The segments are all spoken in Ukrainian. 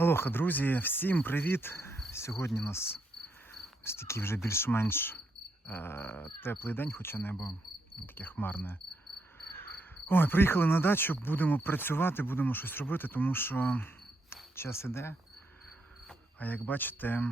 Алоха, друзі, всім привіт! Сьогодні у нас ось такий вже більш-менш е, теплий день, хоча небо таке хмарне. Ой, приїхали на дачу, будемо працювати, будемо щось робити, тому що час іде. А як бачите,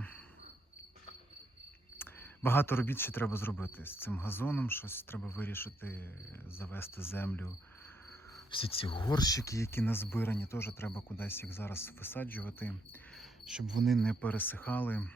багато робіт ще треба зробити. З цим газоном щось треба вирішити, завести землю. Всі ці горщики, які назбирані, теж треба кудись їх зараз висаджувати, щоб вони не пересихали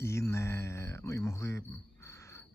і не ну, і могли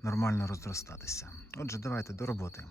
нормально розростатися. Отже, давайте до роботи.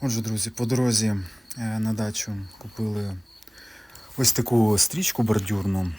Отже, друзі, по дорозі е, на дачу купили ось таку стрічку бордюрну.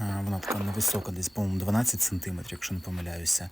Е, Вона така невисока, десь, по-моєму, 12 см, якщо не помиляюся.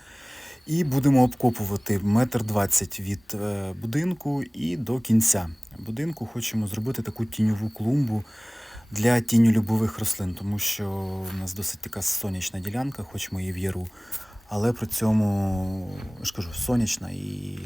І будемо обкопувати метр двадцять від е, будинку і до кінця будинку. Хочемо зробити таку тіньову клумбу для тіньолюбових рослин, тому що в нас досить така сонячна ділянка, хочемо її в яру. Але при цьому, я ж кажу, сонячна і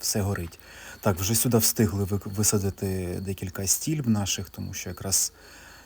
все горить. Так, вже сюди встигли висадити декілька стільб наших, тому що якраз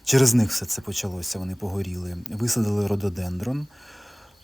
через них все це почалося, вони погоріли. Висадили рододендрон.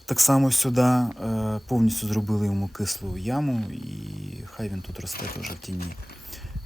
Так само сюди е, повністю зробили йому кислу яму, і хай він тут росте теж в тіні,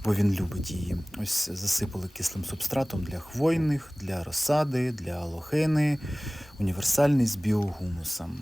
бо він любить її. Ось засипали кислим субстратом для хвойних, для розсади, для алохени, універсальний з біогумусом.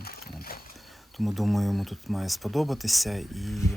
Тому думаю, йому тут має сподобатися і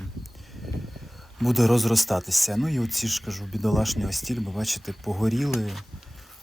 буде розростатися. Ну і оці ж кажу, бідолашні остільби, бачите, погоріли.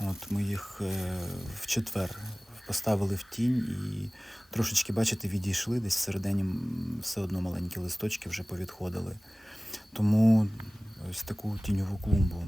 От ми їх е, в четвер поставили в тінь і трошечки, бачите, відійшли, десь всередині все одно маленькі листочки вже повідходили. Тому ось таку тіньову клумбу.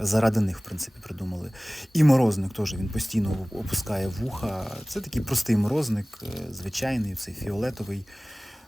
Заради них, в принципі, придумали. І морозник теж він постійно опускає вуха. Це такий простий морозник, е, звичайний, цей фіолетовий.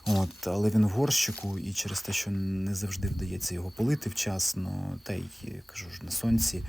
От, але він в горщику, і через те, що не завжди вдається його полити вчасно, та й кажу ж на сонці,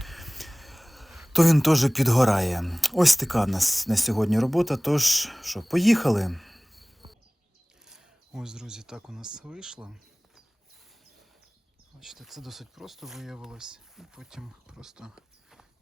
то він теж підгорає. Ось така в нас на сьогодні робота. Тож, що, поїхали. Ось, друзі, так у нас вийшло. Бачите, це досить просто виявилось. І потім просто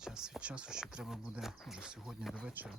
час від часу ще треба буде вже сьогодні до вечора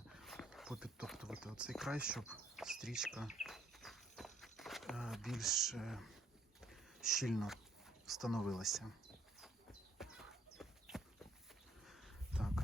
попідтоптувати оцей край, щоб стрічка е, більш е, щільно встановилася. Так.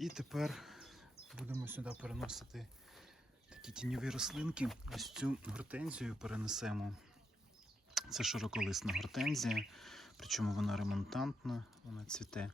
І тепер будемо сюди переносити такі тіньові рослинки. Ось цю гортензію перенесемо. Це широколисна гортензія, причому вона ремонтантна, вона цвіте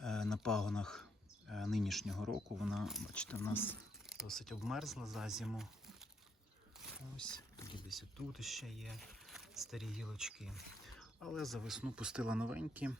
е, на пагонах е, нинішнього року. Вона, бачите, в нас досить обмерзла за зиму. Ось, тоді десь отут ще є старі гілочки. Але за весну пустила новенькі,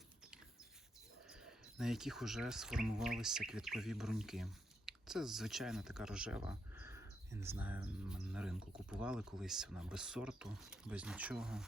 на яких вже сформувалися квіткові бруньки. Це звичайна така рожева. Я не знаю, на ринку купували колись, вона без сорту, без нічого.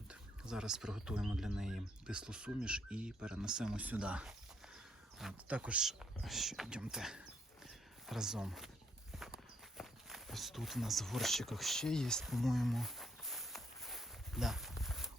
От. Зараз приготуємо для неї кислу суміш і перенесемо сюди. От. Також ще йдемте разом. Ось тут у нас в горщиках ще є, по-моєму. Да.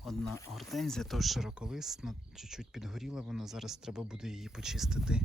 Одна гортензія, теж широколисна, чуть-чуть підгоріла вона. Зараз треба буде її почистити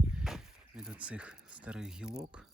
від оцих старих гілок.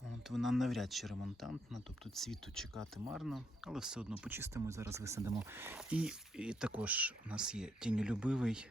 От вона навряд чи ремонтантна, тобто цвіту чекати марно, але все одно почистимо і зараз висадимо. І, і також у нас є тіньолюбивий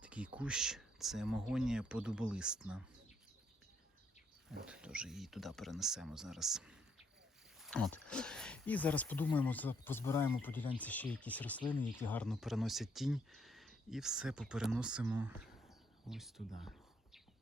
такий кущ, це магонія подуболистна. От, теж її туди перенесемо зараз. От. І зараз подумаємо, позбираємо по ділянці ще якісь рослини, які гарно переносять тінь. І все попереносимо ось туди.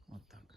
От так.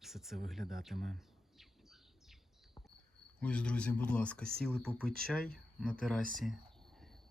Все це виглядатиме. Ось, друзі, будь ласка, сіли попити чай на терасі.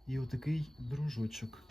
І отакий дружочок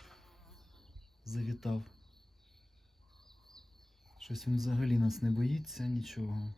завітав. Щось він взагалі нас не боїться, нічого.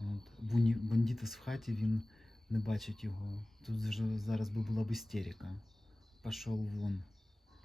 От. Буні, бандитас в хаті, він не бачить його. Тут вже зараз би була б істерика. Пошел вон,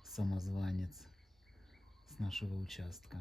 самозванець з нашого участка.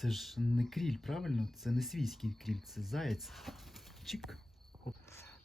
Це ж не кріль, правильно? Це не свійський кріль, це заєць. Чик.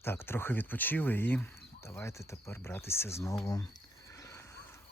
Так, трохи відпочили і давайте тепер братися знову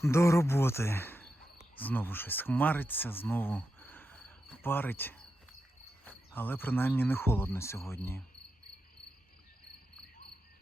До роботи. Знову щось хмариться, знову парить. Але принаймні не холодно сьогодні.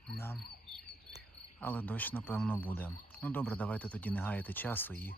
Да. Але дощ, напевно, буде. Ну добре, давайте тоді не гаяти часу і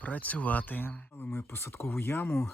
працювати. Але ми посадкову яму.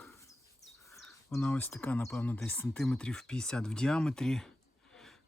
Вона ось така, напевно, десь сантиметрів 50 в діаметрі.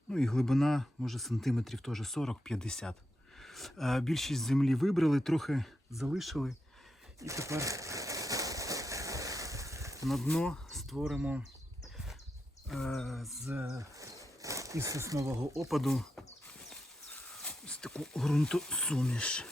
Ну і глибина, може, сантиметрів теж 40-50. Е, Більшість землі вибрали, трохи залишили. І тепер на дно створимо з із соснового опаду ось таку ґрунтосуміш.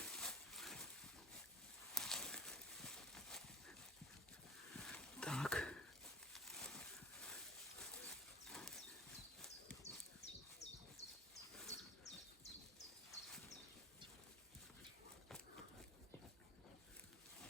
Так.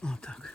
Отак.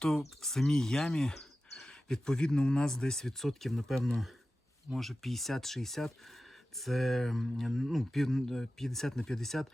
Тобто в самій ямі, відповідно, у нас десь відсотків, напевно, може 50-60. Це ну, 50 на 50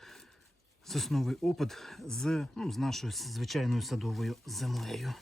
сосновий опад з, ну, з нашою звичайною садовою землею.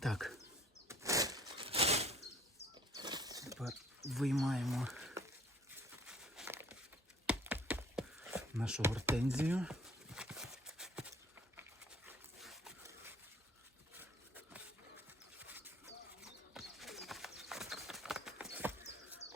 Так. Тепер виймаємо нашу гортензію.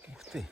Ух ти.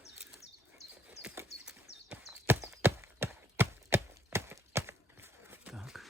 Так.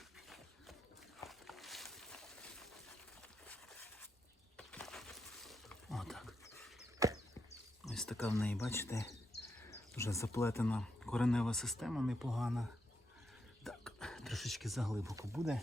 Отак. Ось така в неї, бачите, вже заплетена коренева система непогана. Так, трошечки заглибоко буде.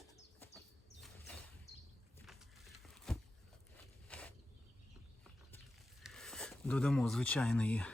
Додамо звичайної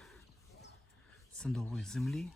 садової землі.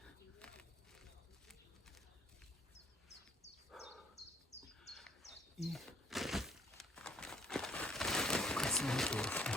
І кацаного торфу.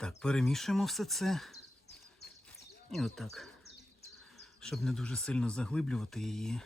Так, перемішуємо все це. І отак. Щоб не дуже сильно заглиблювати її.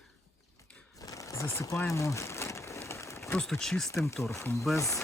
Засипаємо просто чистим торфом, без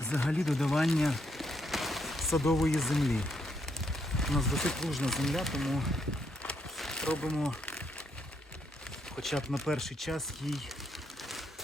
взагалі додавання садової землі. У нас досить лужна земля, тому робимо хоча б на перший час їй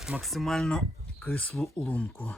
максимально кислу лунку.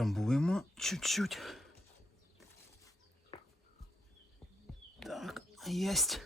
Притрамбуємо чуть-чуть. Так, єсть.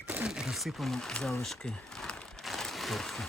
І Розсипаємо залишки торфу.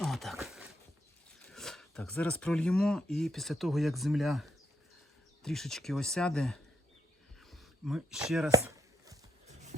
Отак. Так, зараз прольємо і після того, як земля трішечки осяде, ми ще раз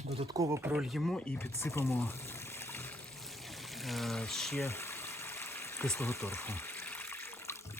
додатково прольємо і підсипемо е, ще кислого торфу.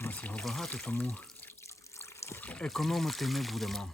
У нас його багато, тому економити не будемо.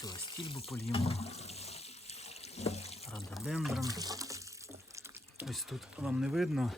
Цього стільбу польємо. Рододендрон. Ось тут вам не видно.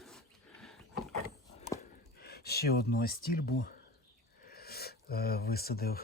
Ще одну астільбу е, висадив.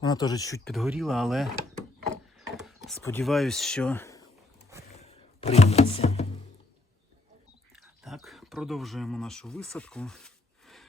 Вона теж чуть підгоріла, але сподіваюсь, що прийметься. Так, продовжуємо нашу висадку.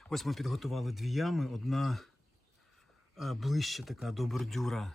Ось ми підготували дві ями. Одна е, ближче така до бордюра.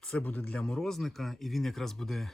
Це буде для морозника, і він якраз буде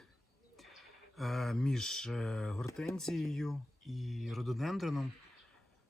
е, між е, гортензією і рододендроном.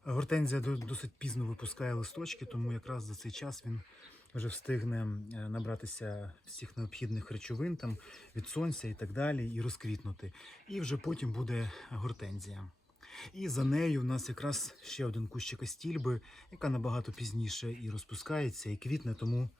Гортензія досить пізно випускає листочки, тому якраз за цей час він вже встигне е, набратися всіх необхідних речовин там, від сонця і так далі, і розквітнути. І вже потім буде гортензія. І за нею в нас якраз ще один кущик астільби, яка набагато пізніше і розпускається, і квітне, тому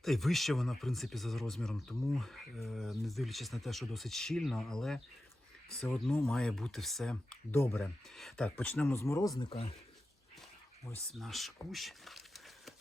та й вища вона, в принципі, за розміром. Тому, е, не дивлячись на те, що досить щільно, але все одно має бути все добре. Так, почнемо з морозника. Ось наш кущ.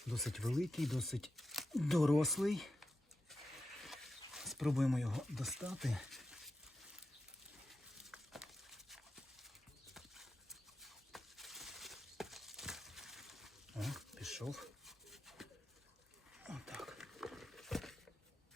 Досить великий, досить дорослий. Спробуємо його достати. О, пішов. Отак.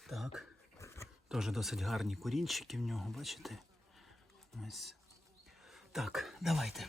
Так. Теж досить гарні корінчики в нього, бачите? Ось. Так, давайте.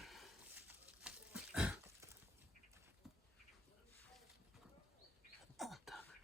Отак.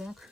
Отак.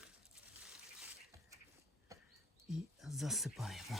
І засипаємо.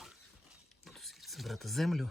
Буду брати землю.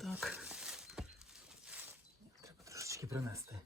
Так. Треба трошечки принести.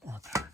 Отак.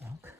Так.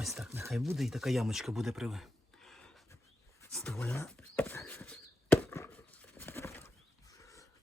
Ось так нехай буде і така ямочка буде приви. Ствольна.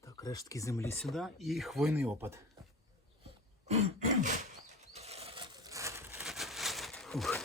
Так, рештки землі сюди і хвойний опад. Фух.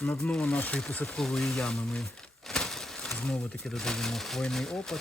На дно нашої посадкової ями ми знову таки додаємо хвойний опад.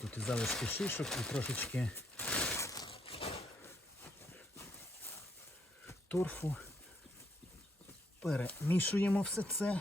Тут і залишки шишок, і трошечки торфу. Перемішуємо все це.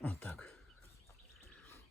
Отак.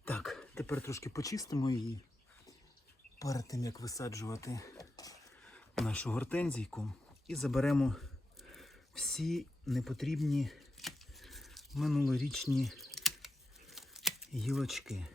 Так, тепер трошки почистимо її перед тим, як висаджувати нашу гортензійку. І заберемо всі непотрібні минулорічні гілочки.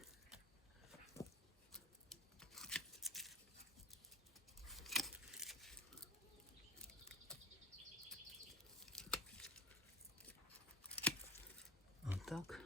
Отак.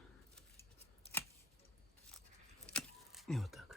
І отак.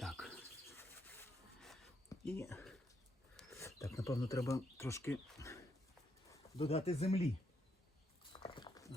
Так. І так, напевно, треба трошки додати землі.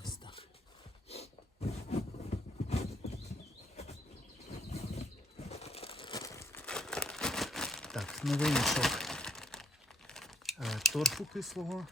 Ось так. Так, новий мішок е, торфу кислого.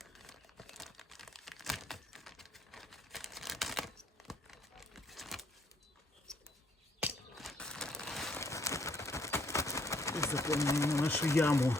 І заповнюємо нашу яму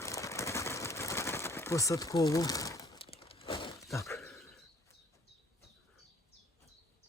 посадкову. Так.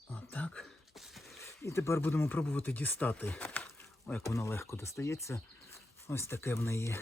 Отак. І тепер будемо пробувати дістати. О, як воно легко достається. Ось таке в неї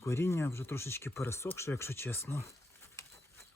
коріння, вже трошечки пересохше, якщо чесно.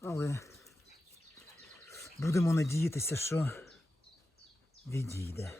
Але будемо надіятися, що відійде.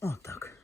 Отак.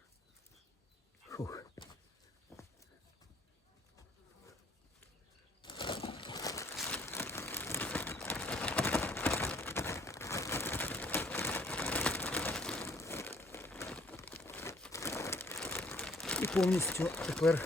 І повністю тепер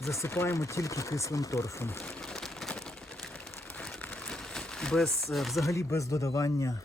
засипаємо тільки кислим торфом. Без, е, взагалі без додавання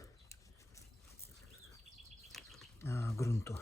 а, ґрунту.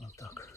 Отак.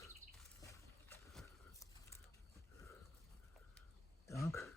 Так.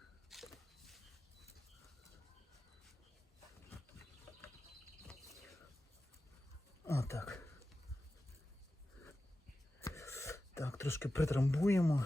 Отак. Так, трошки притрамбуємо.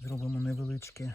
Зробимо невеличке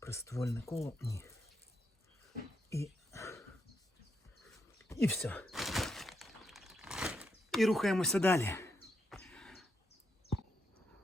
приствольне коло. Ні. І. І все. і рухаємося далі.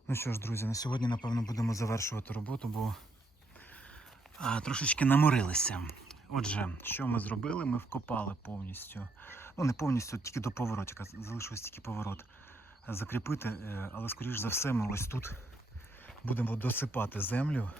Ну що ж, друзі, на сьогодні, напевно, будемо завершувати роботу, бо а, трошечки наморилися. Отже, що ми зробили? Ми вкопали повністю. Ну, не повністю, тільки до поворотика. Залишилось тільки поворот закріпити, е, але, скоріш за все, ми ось тут будемо досипати землю.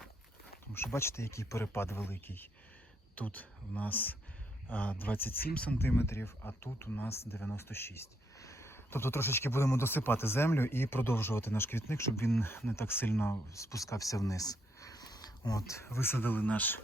Тому що бачите, який перепад великий. Тут у нас 27 см, а тут у нас 96 Тобто трошечки будемо досипати землю і продовжувати наш квітник, щоб він не так сильно спускався вниз. От, висадили наш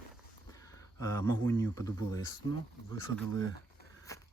е, магонію подоболесну, висадили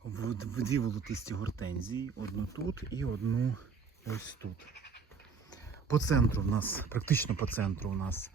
в дві волотисті гортензії, одну тут і одну ось тут. По центру в нас, практично по центру у нас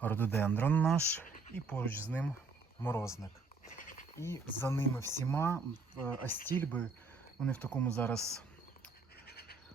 рододендрон наш, і поруч з ним морозник. І за ними всіма е, астільби, вони в такому зараз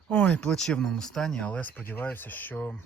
ой, плачевному стані, але сподіваюся, що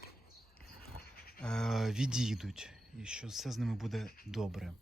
е, відійдуть і що все з ними буде добре.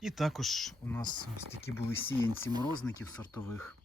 І також у нас ось такі були сіянці морозників сортових.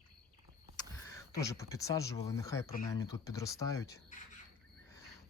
Теж попідсаджували, нехай принаймні тут підростають.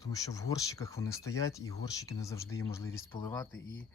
Тому що в горщиках вони стоять, і горщики не завжди є можливість поливати, і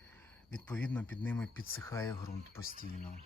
відповідно під ними підсихає ґрунт постійно.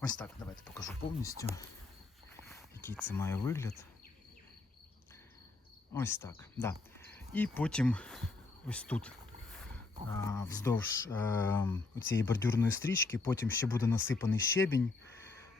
Ось так, давайте покажу повністю, який це має вигляд. Ось так. Да. І потім ось тут а, вздовж а, цієї бордюрної стрічки, потім ще буде насипаний щебінь,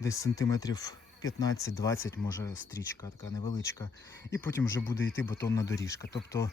десь сантиметрів 15-20, може стрічка така невеличка. І потім вже буде йти бетонна доріжка. Тобто,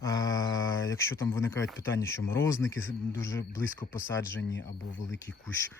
а, якщо там виникають питання, що морозники дуже близько посаджені, або великий кущ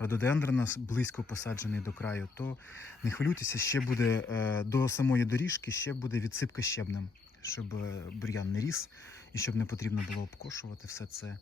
рододендрона близько посаджений до краю, то не хвилюйтеся, ще буде е, до самої доріжки ще буде відсипка щебнем, щоб е, бур'ян не ріс і щоб не потрібно було обкошувати все це.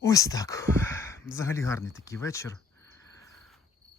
Ось так. Взагалі гарний такий вечір.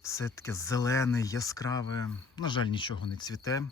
Все таке зелене, яскраве. На жаль, нічого не цвіте.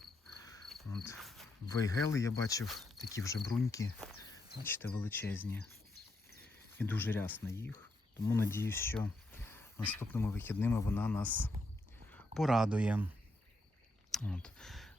От. Вейгели я бачив, такі вже бруньки. Бачите, величезні. І дуже рясно їх. Тому надіюсь, що наступними вихідними вона нас порадує. От.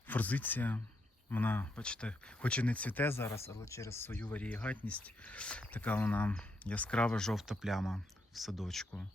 Форзиція, вона, бачите, хоч і не цвіте зараз, але через свою варієгатність така вона яскрава жовта пляма в садочку.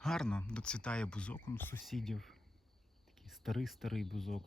Гарно доцвітає бузок у сусідів. Такий старий-старий бузок.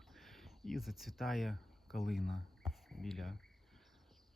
І зацвітає калина біля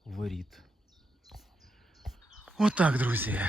воріт. Отак, друзі.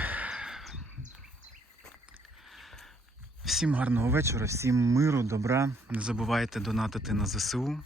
Всім гарного вечора, всім миру, добра. Не забувайте донатити на ЗСУ.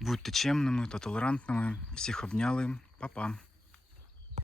Будьте чемними та толерантними. Всіх обняли. Па-па.